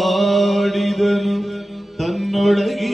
ಪಾಡಿದನು ತನ್ನೊಳಗೆ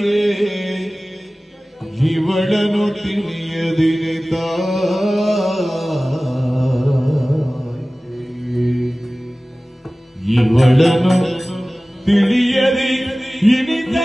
ಇವಳನು ತಿಳಿಯದಿನಿತ ಇವಳನು ತಿಳಿಯದಿ ಇನಿತ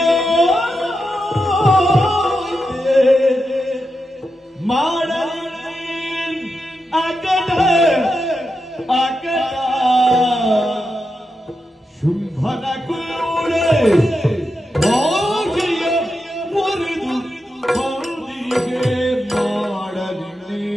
ಅಡಿಗೆ ಮಾಡಲಿ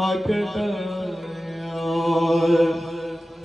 ಆಕಟ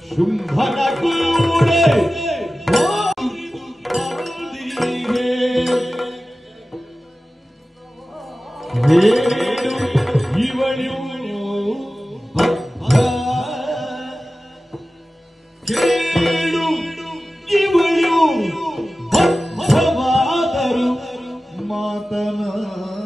ಶುಂಭರ ಕೂಡೆ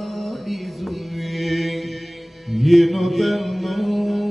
ಮಾತನಾಡಿಸುವೆ ಏನು ತನ್ನೋಡಿದನು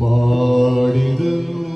ಪಾಡಿದನು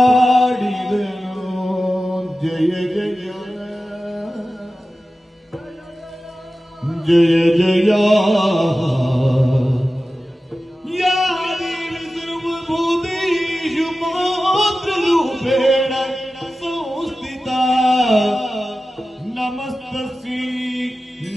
ಪಾಡಿದನು ಜಯ ಜಯ ಜಯ ಜಯ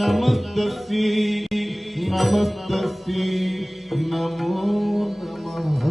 नमस्तस्यै नमस्तस्यै नमो नमः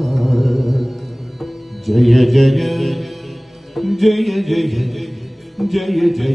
जय जय जय जय जय जय जय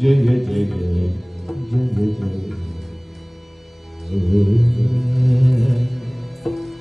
जय जय जय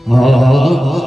आ